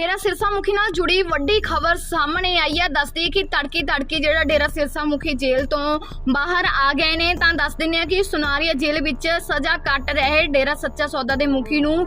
ਡੇਰਾ ਸਿਰਸਾ ਮੁਖੀ ਨਾਲ ਜੁੜੀ ਵੱਡੀ ਖਬਰ ਸਾਹਮਣੇ ਆਈ ਹੈ। ਦੱਸਦੀ ਹੈ ਕਿ ਤੜਕੀ ਤੜਕੀ ਜਿਹੜਾ ਡੇਰਾ ਸਿਰਸਾ ਮੁਖੀ ਜੇਲ੍ਹ ਤੋਂ ਬਾਹਰ ਆ ਗਏ ਨੇ। ਤਾਂ ਦੱਸ ਦਿੰਦੇ ਆ ਕਿ ਸੁਨਾਰੀਆ ਜੇਲ੍ਹ ਵਿੱਚ ਸਜ਼ਾ ਕੱਟ ਰਹੇ ਡੇਰਾ ਸੱਚਾ ਸੌਦਾ ਦੇ ਮੁਖੀ ਨੂੰ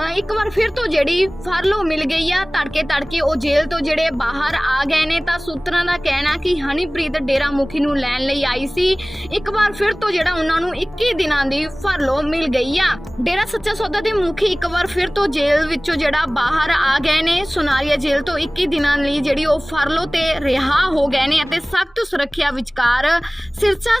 ਇੱਕ ਵਾਰ ਫਿਰ ਤੋਂ ਜਿਹੜੀ ਫਰਲੋ ਮਿਲ ਗਈ ਆ। ਤੜਕੇ ਤੜਕੇ ਉਹ ਜੇਲ੍ਹ ਤੋਂ ਜਿਹੜੇ ਬਾਹਰ ਆ ਗਏ ਨੇ। ਤਾਂ ਸੂਤਰਾਂ ਦਾ ਕਹਿਣਾ ਕਿ ਹਨੀਪ੍ਰੀਤ ਡੇਰਾ ਮੁਖੀ ਨੂੰ ਲੈਣ ਲਈ ਆਈ ਸੀ। ਇੱਕ ਵਾਰ ਫਿਰ ਤੋਂ ਜਿਹੜਾ ਉਹਨਾਂ ਨੂੰ 21 ਦਿਨਾਂ ਦੀ ਫਰਲੋ ਮਿਲ ਗਈ ਆ। ਡੇਰਾ ਸੱਚਾ ਸੌਦਾ ਦੇ ਮੁਖੀ ਇੱਕ ਵਾਰ ਫਿਰ ਤੋਂ ਜੇਲ੍ਹ ਵਿੱਚੋਂ ਜਿਹੜਾ ਬਾਹਰ ਆ ਗਏ ਨੇ। ਸੁਨਾਰੀਆ ਜੇਲ੍ਹ ਤੋਂ 21 ਦਿਨਾਂ ਲਈ ਜਿਹੜੀ ਉਹ ਫਰਲੋ ਤੇ ਰਿਹਾ ਹੋ ਗਏ ਨੇ ਅਤੇ ਸਖਤ ਸੁਰੱਖਿਆ ਵਿਚਕਾਰ ਸਿਰਸਾ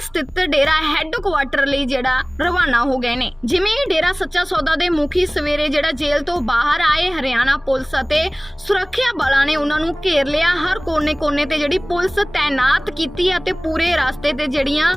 ਸਥਿਤ ਡੇਰਾ ਹੈੱਡਕੁਆਟਰ ਲਈ ਜਿਹੜਾ ਰਵਾਨਾ ਹੋ ਗਏ ਨੇ। ਜਿਵੇਂ ਹੀ ਡੇਰਾ ਸੱਚਾ ਸੌਦਾ ਦੇ ਮੁਖੀ ਸਵੇਰੇ ਜਿਹੜਾ ਜੇਲ੍ਹ ਤੋਂ ਬਾਹਰ ਆਏ, ਹਰਿਆਣਾ ਪੁਲਿਸ ਅਤੇ ਸੁਰੱਖਿਆ ਬਲਾਂ ਨੇ ਉਹਨਾਂ ਨੂੰ ਘੇਰ ਲਿਆ। ਹਰ ਕੋਨੇ-ਕੋਨੇ ਤੇ ਜਿਹੜੀ ਪੁਲਿਸ ਤਾਇਨਾਤ ਕੀਤੀ ਅਤੇ ਪੂਰੇ ਰਸਤੇ ਤੇ ਜਿਹੜੀਆਂ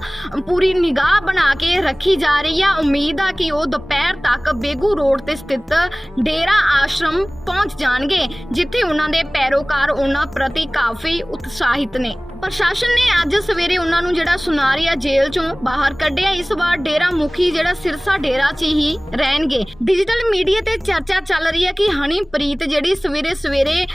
ਪੂਰੀ ਨਿਗਾਹ ਬਣਾ ਕੇ ਰੱਖੀ ਜਾ ਰਹੀ ਆ। ਉਮੀਦ ਆ ਕਿ ਉਹ ਦੁਪਹਿਰ ਤੱਕ ਬੇਗੂ ਰੋਡ ਤੇ ਸਥਿਤ ਡੇਰਾ ਆਸ਼ਰਮ ਪਹੁੰਚ ਜਾਣਗੇ। ਜਿੱਥੇ ਉਹਨਾਂ ਦੇ ਪੈਰੋਕਾਰ ਉਹਨਾਂ ਪ੍ਰਤੀ ਕਾਫੀ ਉਤਸ਼ਾਹਿਤ ਨੇ। ਪ੍ਰਸ਼ਾਸਨ ਨੇ ਅੱਜ ਸਵੇਰੇ ਉਹਨਾਂ ਨੂੰ ਜਿਹੜਾ ਸੁਨਾਰੀਆ ਜੇਲ੍ਹ ਚੋਂ ਬਾਹਰ ਕੱਢਿਆ, ਇਸ ਵਾਰ ਡੇਰਾ ਮੁਖੀ ਜਿਹੜਾ ਸਿਰਸਾ ਡੇਰਾ 'ਚ ਹੀ ਰਹਿਣਗੇ। ਡਿਜੀਟਲ ਮੀਡੀਆ ਤੇ ਚਰਚਾ ਚੱਲ ਰਹੀ ਹੈ ਕਿ ਹਨੀਪ੍ਰੀਤ ਜਿਹੜੀ ਸਵੇਰੇ ਸਵੇਰੇ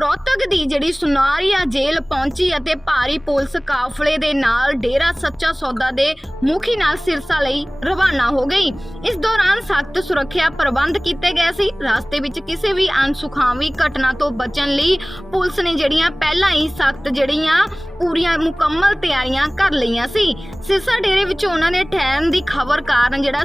ਰੋਹਤਕ ਦੀ ਜਿਹੜੀ ਸੁਨਾਰੀਆ ਜੇਲ੍ਹ ਪਹੁੰਚੀ ਅਤੇ ਭਾਰੀ ਪੁਲਿਸ ਕਾਫਲੇ ਦੇ ਨਾਲ ਡੇਰਾ ਸੱਚਾ ਸੌਦਾ ਦੇ ਮੁਖੀ ਨਾਲ ਸਿਰਸਾ ਲਈ ਰਵਾਨਾ ਹੋ ਗਈ। ਇਸ ਦੌਰਾਨ ਸਖਤ ਸੁਰੱਖਿਆ ਪ੍ਰਬੰਧ ਕੀਤੇ ਗਏ ਸੀ। ਰਸਤੇ ਵਿੱਚ ਕਿਸੇ ਵੀ ਅਨਸੁਖਾਵੀ ਘਟਨਾ ਤੋਂ ਬਚਣ ਲਈ ਪੁਲਿਸ ਨੇ ਜਿਹੜੀਆਂ ਪਹਿਲਾਂ ਹੀ ਸਖਤ ਜਿਹੜੀਆਂ ਪੂਰੀਆਂ ਮੁਕੰਮਲ ਤਿਆਰੀਆਂ ਕਰ ਲਈਆਂ ਸੀ। ਸਿਰਸਾ ਡੇਰੇ ਵਿੱਚ ਉਹਨਾਂ ਦੇ ਠਹਿਰਨ ਦੀ ਖਬਰ ਕਾਰਨ ਜਿਹੜਾ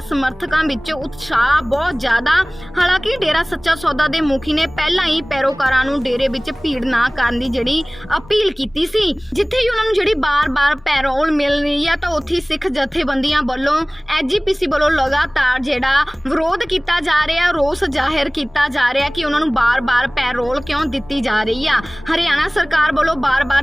ਸਮਰਥਕਾਂ ਵਿੱਚ ਉਤਸ਼ਾਹ ਬਹੁਤ ਜ਼ਿਆਦਾ। ਹਾਲਾਂਕਿ ਡੇਰਾ ਸੱਚਾ ਸੌਦਾ ਦੇ ਮੁਖੀ ਨੇ ਪਹਿਲਾਂ ਹੀ ਪੈਰੋਕਾਰਾਂ ਨੂੰ ਡੇਰੇ ਵਿੱਚ ਭੀੜ ਨਾ ਕਰਨ ਦੀ ਜਿਹੜੀ ਅਪੀਲ ਕੀਤੀ ਸੀ। ਜਿੱਥੇ ਹੀ ਉਹਨਾਂ ਨੂੰ ਜਿਹੜੀ ਬਾਰ-ਬਾਰ ਪੈਰੋਲ ਮਿਲ ਰਹੀ ਹੈ ਤਾਂ ਉੱਥੇ ਸਿੱਖ ਜਥੇਬੰਦੀਆਂ ਵੱਲੋਂ ਐਜੀਪੀਸੀ ਵੱਲੋਂ ਲਗਾਤਾਰ ਜਿਹੜਾ ਵਿਰੋਧ ਕੀਤਾ ਜਾ ਰਿਹਾ, ਰੋਸ ਜ਼ਾਹਿਰ ਕੀਤਾ ਜਾ ਰਿਹਾ ਕਿ ਉਹਨਾਂ ਨੂੰ ਬਾਰ-ਬਾਰ ਪੈਰੋਲ ਕਿਉਂ ਦਿੱਤੀ ਜਾ ਰਹੀ ਆ। ਹਰਿਆਣਾ ਸਰਕਾਰ ਵੱਲੋਂ ਬਾਰ-ਬਾਰ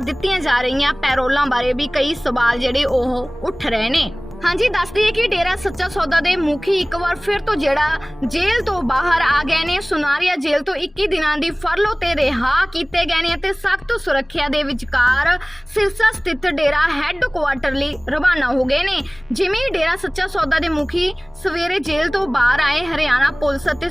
ਦਿੱਤੀਆਂ ਜਾ ਰਹੀਆਂ ਪੈਰੋਲਾਂ ਬਾਰੇ ਵੀ ਕਈ ਸਵਾਲ ਜਿਹੜੇ ਉਹ ਉੱਠ ਰਹੇ ਨੇ। ਹਾਂਜੀ ਦੱਸਦੀ ਹੈ ਕਿ ਡੇਰਾ ਸੱਚਾ ਸੌਦਾ ਦੇ ਮੁਖੀ ਇੱਕ ਵਾਰ ਫਿਰ ਤੋਂ ਜਿਹੜਾ ਜੇਲ੍ਹ ਤੋਂ ਬਾਹਰ ਆ ਗਏ ਨੇ। ਸੁਨਾਰੀਆ ਜੇਲ੍ਹ ਤੋਂ 21 ਦਿਨਾਂ ਦੀ ਫਰਲੋ ਤੇ ਰਿਹਾ ਕੀਤੇ ਗਏ ਨੇ ਅਤੇ ਸਖਤ ਸੁਰੱਖਿਆ ਦੇ ਵਿਚਕਾਰ ਸਿਰਸਾ ਸਥਿਤ ਡੇਰਾ ਹੈੱਡਕੁਆਟਰ ਲਈ ਰਵਾਨਾ ਹੋ ਗਏ ਨੇ। ਜਿਵੇਂ ਹੀ ਡੇਰਾ ਸੱਚਾ ਸੌਦਾ ਦੇ ਮੁਖੀ ਸਵੇਰੇ ਜੇਲ੍ਹ ਤੋਂ ਬਾਹਰ ਆਏ ਹਰਿਆਣਾ ਪੁਲਿਸ ਅਤੇ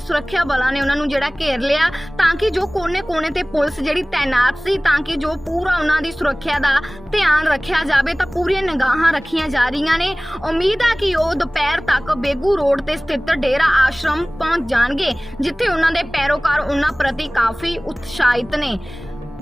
ਸੁਰੱਖਿਆ ਬਲਾਂ ਨੇ ਉਹਨਾਂ ਨੂੰ ਜਿਹੜਾ ਘੇਰ ਲਿਆ ਤਾਂ ਕਿ ਜੋ ਕੋਨੇ-ਕੋਨੇ ਤੇ ਪੁਲਿਸ ਜਿਹੜੀ ਤਾਇਨਾਤ ਸੀ, ਤਾਂ ਕਿ ਜੋ ਪੂਰਾ ਉਹਨਾਂ ਦੀ ਸੁਰੱਖਿਆ ਦਾ ਧਿਆਨ ਰੱਖਿਆ ਜਾਵੇ, ਤਾਂ ਪੂਰੀਆਂ ਨਿਗਾਹਾਂ ਰੱਖੀਆਂ ਜਾ ਰਹੀਆਂ ਨੇ। ਉਮੀਦ ਆ ਕਿ ਉਹ ਦੁਪਹਿਰ ਤੱਕ ਬੇਗੂ ਰੋਡ ਤੇ ਸਥਿਤ ਡੇਰਾ ਆਸ਼ਰਮ ਪਹੁੰਚ ਜਾਣਗੇ, ਜਿੱਥੇ ਉਹਨਾਂ ਦੇ ਪੈਰੋਕਾਰ ਉਹਨਾਂ ਪ੍ਰਤੀ ਕਾਫੀ ਉਤਸ਼ਾਹਿਤ ਨੇ।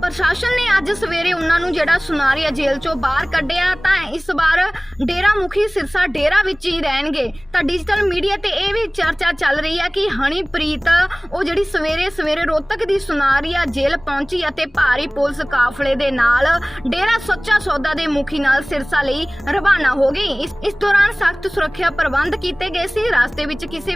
ਪ੍ਰਸ਼ਾਸਨ ਨੇ ਅੱਜ ਸਵੇਰੇ ਉਹਨਾਂ ਨੂੰ ਜਿਹੜਾ ਸੁਨਾਰੀਆ ਜੇਲ੍ਹ ਚੋਂ ਬਾਹਰ ਕੱਢਿਆ, ਤਾਂ ਇਸ ਵਾਰ ਡੇਰਾ ਮੁਖੀ ਸਿਰਸਾ ਡੇਰਾ ਵਿੱਚ ਹੀ ਰਹਿਣਗੇ। ਤਾਂ ਡਿਜੀਟਲ ਮੀਡੀਆ ਤੇ ਇਹ ਵੀ ਚਰਚਾ ਚੱਲ ਰਹੀ ਹੈ ਕਿ ਹਨੀਪ੍ਰੀਤ, ਉਹ ਜਿਹੜੀ ਸਵੇਰੇ ਸਵੇਰੇ ਰੋਹਤਕ ਦੀ ਸੁਨਾਰੀਆ ਜੇਲ੍ਹ ਪਹੁੰਚੀ ਅਤੇ ਭਾਰੀ ਪੁਲਿਸ ਕਾਫਲੇ ਦੇ ਨਾਲ ਡੇਰਾ ਸੱਚਾ ਸੌਦਾ ਦੇ ਮੁਖੀ ਨਾਲ ਸਿਰਸਾ ਲਈ ਰਵਾਨਾ ਹੋ ਗਈ। ਇਸ ਇਸ ਦੌਰਾਨ ਸਖਤ ਸੁਰੱਖਿਆ ਪ੍ਰਬੰਧ ਕੀਤੇ ਗਏ ਸੀ। ਰਸਤੇ ਵਿੱਚ ਕਿਸੇ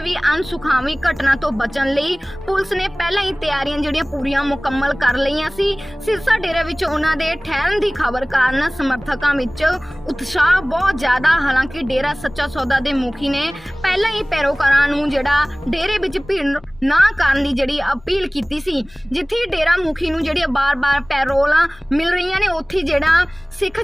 ਵੀ ਅਨਸੁਖਾਵੀ ਘਟਨਾ ਤੋਂ ਬਚਣ ਲਈ ਪੁਲਿਸ ਨੇ ਪਹਿਲਾਂ ਹੀ ਤਿਆਰੀਆਂ ਜਿਹੜੀਆਂ ਪੂਰੀਆਂ ਮੁਕੰਮਲ ਕਰ ਲਈਆਂ ਸੀ। ਸਿਰਸਾ ਡੇਰੇ ਵਿੱਚ ਉਹਨਾਂ ਦੇ ਠਹਿਰਨ ਦੀ ਖਬਰ ਕਾਰਨ ਸਮਰਥਕਾਂ ਵਿੱਚ ਉਤਸ਼ਾਹ ਬਹੁਤ ਜ਼ਿਆਦਾ। ਹਾਲਾਂਕਿ ਡੇਰਾ ਸੱਚਾ ਸੌਦਾ ਦੇ ਮੁਖੀ ਨੇ ਪਹਿਲਾਂ ਹੀ ਪੈਰੋਕਾਰਾਂ ਨੂੰ ਜਿਹੜਾ ਡੇਰੇ ਵਿੱਚ ਭੀੜ ਨਾ ਕਰਨ ਦੀ ਜਿਹੜੀ ਅਪੀਲ ਕੀਤੀ ਸੀ, ਜਿੱਥੇ ਡੇਰਾ ਮੁਖੀ ਨੂੰ ਜਿਹੜੀ ਬਾਰ-ਬਾਰ ਪੈਰੋਲਾਂ ਮਿਲ ਰਹੀਆਂ ਨੇ, ਉੱਥੇ ਜਿਹੜਾ ਸਿੱਖ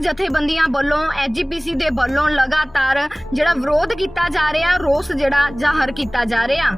ਜਥੇਬੰਦੀਆਂ ਵੱਲੋਂ ਐਜੀਪੀਸੀ ਦੇ ਵੱਲੋਂ ਲਗਾਤਾਰ ਜਿਹੜਾ ਵਿਰੋਧ ਕੀਤਾ ਜਾ ਰਿਹਾ, ਰੋਸ ਜਿਹੜਾ ਜ਼ਾਹਰ ਕੀਤਾ ਜਾ ਰਿਹਾ।